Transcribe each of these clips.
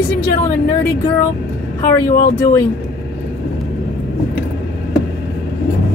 Ladies and gentlemen, Nerdy Girl, how are you all doing?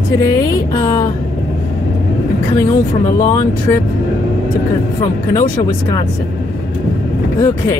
Today, uh, I'm coming home from a long trip to from Kenosha, Wisconsin. Okay,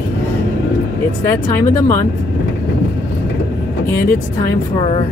it's that time of the month, and it's time for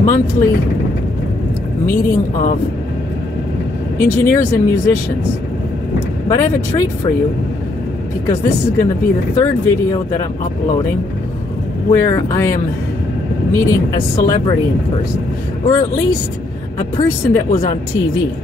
monthly meeting of engineers and musicians. But I have a treat for you because this is going to be the third video that I'm uploading where I am meeting a celebrity in person, or at least a person that was on TV.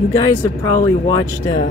You guys have probably watched uh,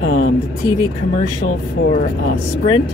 um, the TV commercial for uh, Sprint.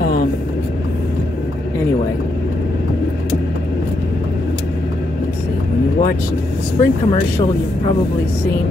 Um, anyway, let's see. When watch Sprint commercial, you've probably seen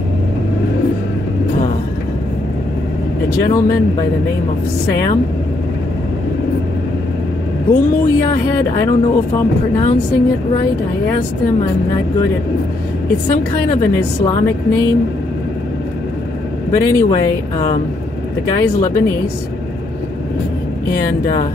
uh, a gentleman by the name of Sam Bou-moujahed. I don't know if I'm pronouncing it right. I asked him. I'm not good at. It's some kind of an Islamic name. But anyway, um, the is Lebanese, and uh,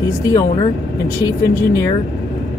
he's the owner and chief engineer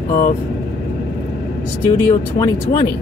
of Studio 2020.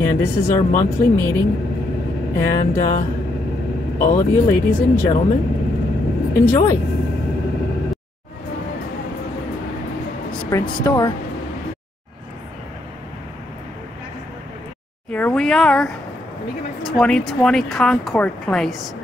And this is our monthly meeting. And uh, all of you ladies and gentlemen, enjoy. Sprint store. Here we are, 2020 Concord Place.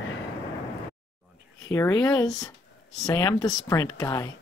Here he is, Sam the Sprint guy.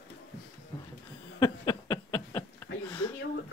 Are you video or?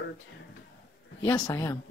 Yes, I am.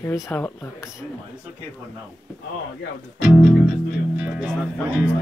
Here's how it looks. It's okay for now. Oh, yeah, I'll just in the studio. It's not fine.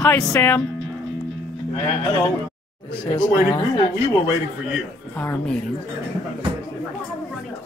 Hi, Sam. Hello. This is We're waiting. We were, we were waiting for you. our meeting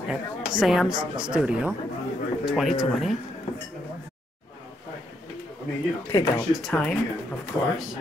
at Sam's Studio 2020. I mean, you know, Pick you out time, of course.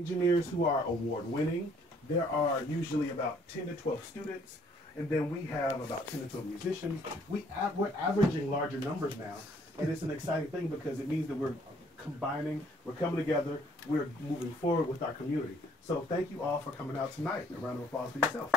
Engineers who are award winning. There are usually about 10 to 12 students, and then we have about 10 to 12 musicians. We we're averaging larger numbers now, and it's an exciting thing because it means that we're combining, we're coming together, we're moving forward with our community. So thank you all for coming out tonight. A round of applause for yourself.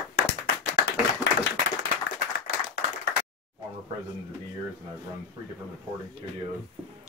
Former president of the years, and I've run three different recording studios.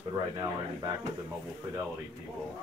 But right now, I'm back with the Mobile Fidelity people,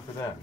doing for them.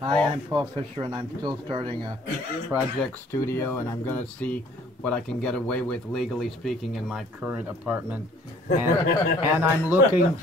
Hi, I'm Paul Fisher, and I'm still starting a project studio, and I'm going to see what I can get away with legally speaking in my current apartment. And, and I'm looking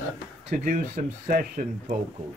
to do some session vocals.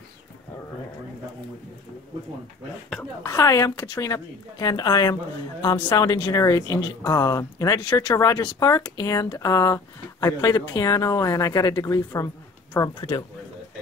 Hi, I'm Katrina, and I am um, sound engineer at Eng- uh, United Church of Rogers Park, and uh, I play the piano, and I got a degree from from Purdue,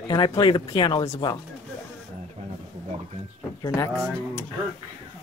and I play the piano as well. Uh, try not to hold that against you. You're next. I'm Kirk,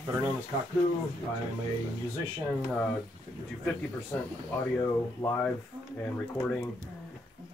better known as Kaku. I'm a musician, uh, do 50% audio live and recording.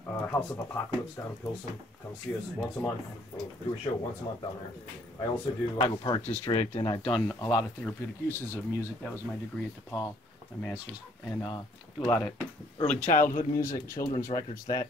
Uh, House of Apocalypse down in Pilsen. Come see us once a month. We'll do a show once a month down there. I also do. Chicago Park District, and I've done a lot of therapeutic uses of music. That was my degree at DePaul, my master's, and uh, do a lot of early childhood music, children's records. That,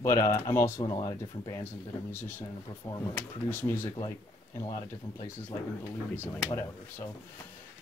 but uh, I'm also in a lot of different bands and been a musician and a performer. and produce music like in a lot of different places, like in Blues and whatever. So,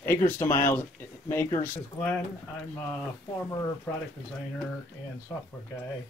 acres to miles, makers. This is Glenn. I'm a former product designer and software guy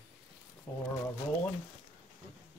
for uh, Roland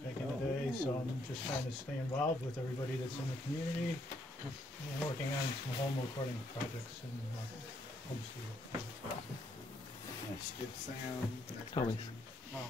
back in the day, so I'm just trying to stay involved with everybody that's in the community and working on some home recording projects and uh, home studio. Skip Sam. next person.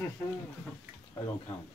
I don't count.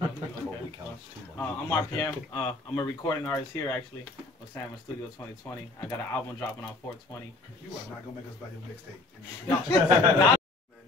Totally counts too Uh, I'm RPM. Uh, I'm a recording artist here actually with Sam in Studio 2020. I got an album dropping on 420. You are not gonna make us buy your mixtape. No. An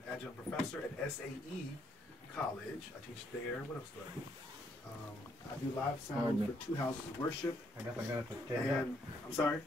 adjunct professor at SAE College. I teach there. What else do I do? Um, I do live sound for two houses of worship. I guess I got to stand up. And I'm sorry.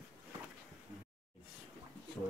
So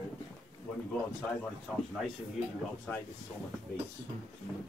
when you go outside, when it sounds nice in here, you go outside, it's so much bass.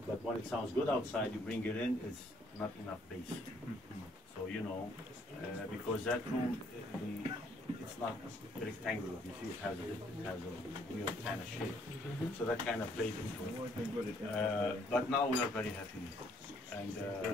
But when it sounds good outside, you bring it in, it's not enough bass. So you know, uh, because that room, the, it's not rectangular. You see, it has a, it has a weird kind of shape. So that kind of plays into it. Uh, but now we are very happy. And uh,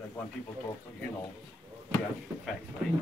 like when people talk, you know, you have facts, right?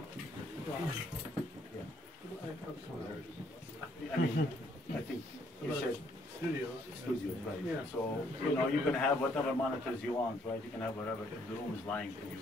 I mean, I think you said Studios. studios, right? Yeah. So, you know, you can have whatever monitors you want, right? You can have whatever, if the room is lying to you,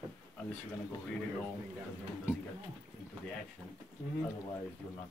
but unless you're gonna go really low, the room doesn't get into the action. Mm-hmm. Otherwise, you're not,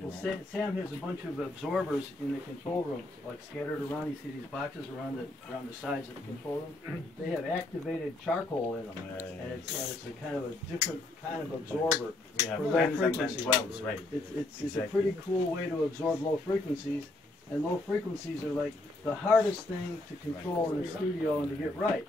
Well. Sa- Sam has a bunch of absorbers in the control room, like scattered around. You see these boxes around the around the sides of the control room. They have activated charcoal in them, Yeah, yeah, and it's and it's a kind of a different kind of absorber have for low tens and then frequencies. right? It's it's it's a pretty cool way to absorb low frequencies, and low frequencies are like the hardest thing to control in a studio and to get right.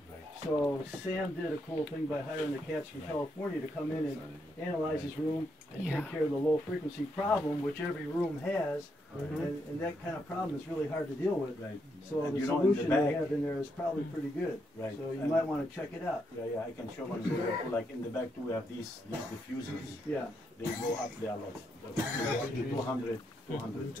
So Sam did a cool thing by hiring the cats from California to come in and analyze his room and Yeah. take care of the low frequency problem, which every room has. Mm-hmm. And, and that kind of problem is really hard to deal with. Right. So And the you know, in the solution they back- have in there is probably mm. pretty good. Right. So you And- might want to check it out. Yeah, yeah, I can show one, example. like in the back too, we have these, these diffusers. Yeah. They go up there a lot. Up to 200, 200,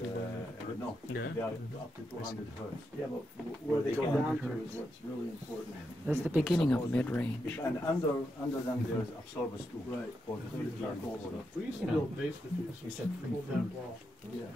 uh, no, they are up to 200 hertz. Yeah, but where they go down to is what's really important. That's the beginning of mid-range. And under, under them, there's absorbers too. Right. For the 50 and 40. We used to build bass diffusers. We said free food.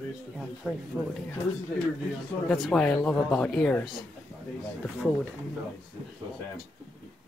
Bass Yeah, diffusers. free food, So yeah. this is a- this is sort That's a what I love about ears, the food. So Sam,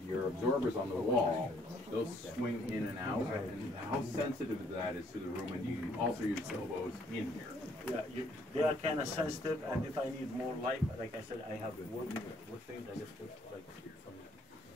your absorbers on the wall, those swing in and out, and how sensitive that is to the room, and do you also use elbows in here? Yeah, you, they are kind of sensitive, and if I need more light, like I said, I have wood, wood things, I just put like some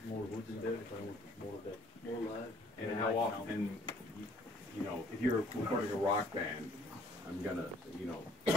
more wood in there if I want more of that. More light. And how often, you- you know, if you're recording a rock band, I'm gonna, you know,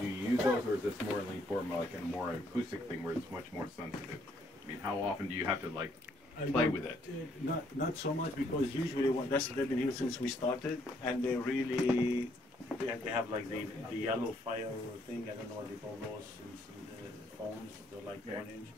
do you use those, or is this more in lean form like a more acoustic thing where it's much more sensitive? I mean, how often do you have to like I play with it? uh, Not, not so much because usually what, that's, they've been here since we started and they really, they have, they have like the, the yellow fire thing, I don't know what they call those in, in the phones, they're like one inch.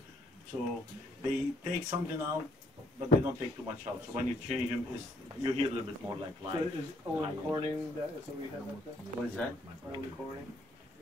So they take something out, but they don't take too much out. So when you change them, it's, you hear a little bit more like So is Owen high-end. Corning, that is what we have? What is that? Owen Corning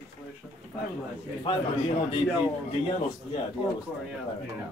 installation? Fiberglass, yeah. Fiber, you know, the, the, the yellows, yeah, the yellow core, stuff, yeah.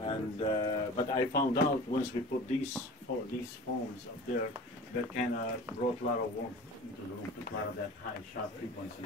yeah. And, uh, but I found out once we put these, pho- these phones up there, that kinda brought a lot of warmth into the room, took a lot of that high sharp frequency.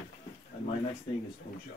And my next thing is to,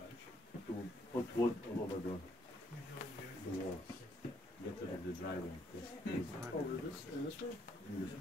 to put wood all over the, the walls, get rid of the drywall. yes, Over this, in this room? in this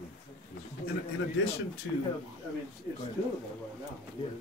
room. In, in addition to, I mean, it's, it's tunable right now. is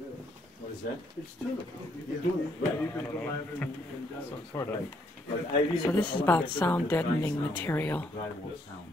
what it is. What is that? It's tunable. You Yeah. can do it, yeah, you can go live and, and down. Right. But I really- So this is about get rid of sound deadening sound, material. Drywall sound.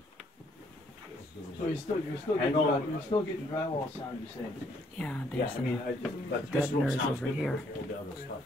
So you're still, you're still getting, know. dry- you're still getting drywall sound, you're saying? Yeah, Yeah, I mean, a, I just, but this deadeners over here. because of all the other stuff.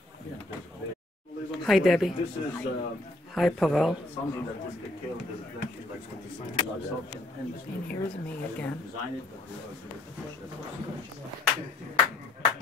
Hi Debbie. This is, um, Hi Pavel. something that just take care of the reflection, like when you see the absorption and the. And here's me again.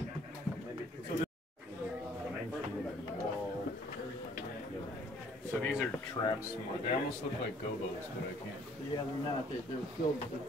So these are traps more. They almost look like gobos, but I can't. Yeah, they're not, They- they're filled, they're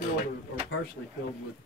filled or- or partially filled with,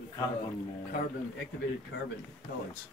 with uh, Carbon, uh, carbon, activated carbon pellets.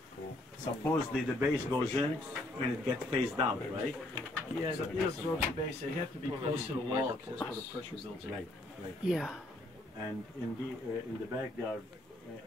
Supposedly the bass goes in and it gets phased out, right? Yeah, it it absorbs the bass, they have to be close to the wall, because that's where the pressure builds in. Right, right. Yeah. And in the, uh, in the back, there are,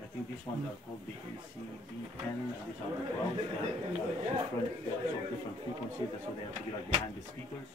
I think these ones are called the ACB ten, and these are the twelve. They are different, so different frequencies, that's why they have to be like behind the speakers.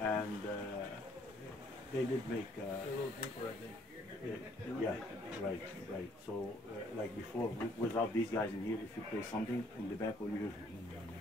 And, uh, they did make, uh, uh, yeah, right, right. So, uh, like before, wi- without these guys in here, if you play something in the back, or you hear,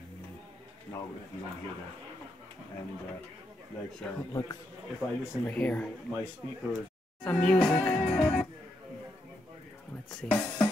now you don't hear that. And, uh, like, uh, Look if I listen to here. my speakers, Some music. See.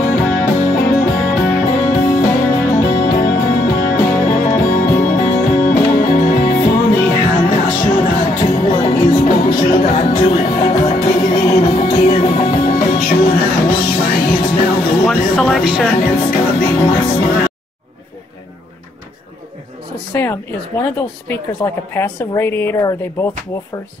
So Sam, is one of those speakers like a passive radiator, or are they both woofers?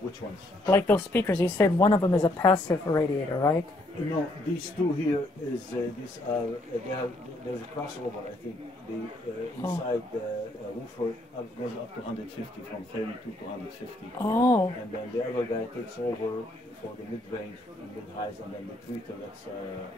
Which ones? Like those speakers, you said one of them is a passive radiator, right? No, these two here is uh, these are uh, they have there's a crossover. I think the uh, Oh. inside the uh, woofer up, goes up to 150 from 32 to 150. Oh. And then the other guy takes over for the mid range and mid highs, and then the tweeter that's uh,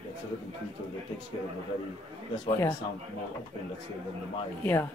that's a ribbon tweeter that takes care of the very. That's why Yeah. they sound more open, let's say, than the Meyers. Yeah.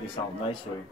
They sound nicer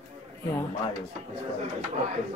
Yeah. than the Meyers as far as open.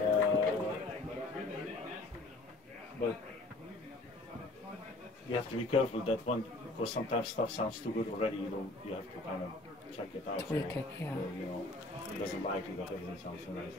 Uh, but you have to be careful that one because sometimes stuff sounds too good already. You don't. You have to kind of check it out. Tweak so, it, yeah. so, you know, it doesn't like it that everything sounds so nice.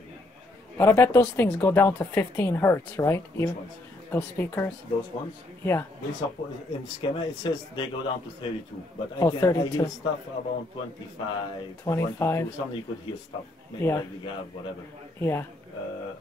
But I bet those things go down to 15 hertz, right? Which Even ones? those speakers. Those ones? Yeah. They support in schema. It says they go down to 32, but I Oh, can I hear stuff about 25, 25. Something you could hear stuff, maybe Yeah. like the gab, whatever. Yeah. Uh,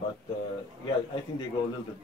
but uh, yeah, I think they go a little bit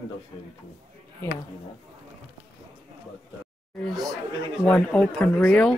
under 32. Yeah. You know. But uh, one open reel,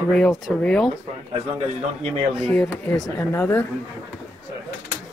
reel to reel. as long as you don't email me. Here is another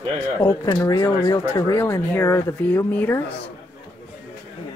Yeah, yeah. open reel, reel to reel, and here are the VU meters.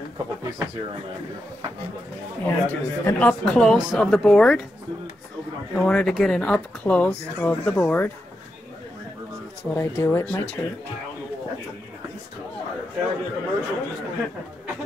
A couple pieces here and after. And an up close of the board. I wanted to get an up close of the board. That's what I do at my church. The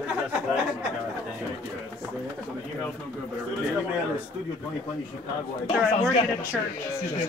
email is Studio 2020 Chicago. I work at a church.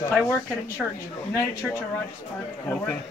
I work at a church, United Church of Rogers Park. I work- Okay.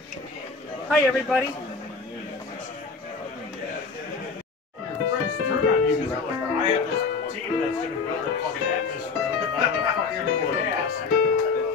Hi, everybody.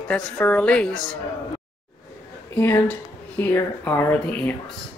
That's for Elise. And here are the amps.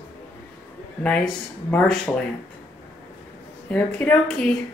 Nice Marshall amp. Okie dokie.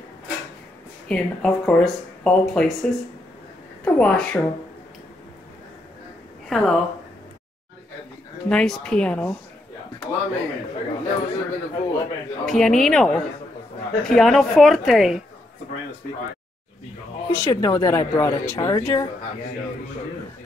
In, of course, all places, the washroom. Hello. Nice piano. Pianino. Piano forte. You should know that I brought a charger.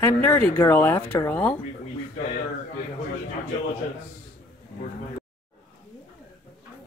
I'm nerdy girl after all.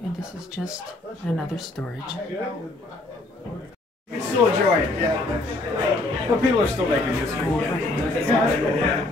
And this is just another storage. You still enjoy it, yeah. But people are still making music.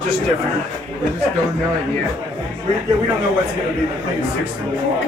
Just different. We just don't know it yet. We, yeah, we don't know what's going to be the thing six to the wall.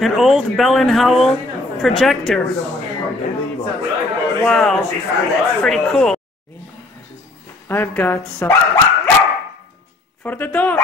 An old Bell and Howell projector. Wow, pretty cool. I've got some for the dog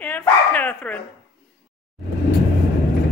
and for Catherine.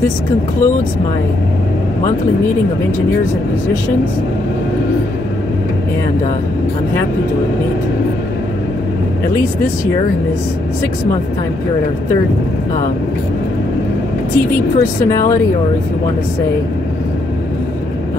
This concludes my monthly meeting of engineers and musicians, and uh, I'm happy to meet, at least this year, in this six-month time period, our third um, TV personality, or if you want to say,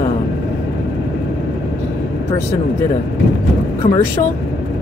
um, person who did a commercial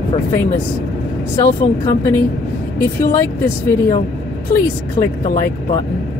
for a famous cell phone company. If you like this video, please click the like button.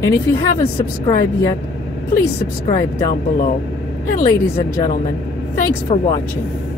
And if you haven't subscribed yet, please subscribe down below. And ladies and gentlemen, thanks for watching.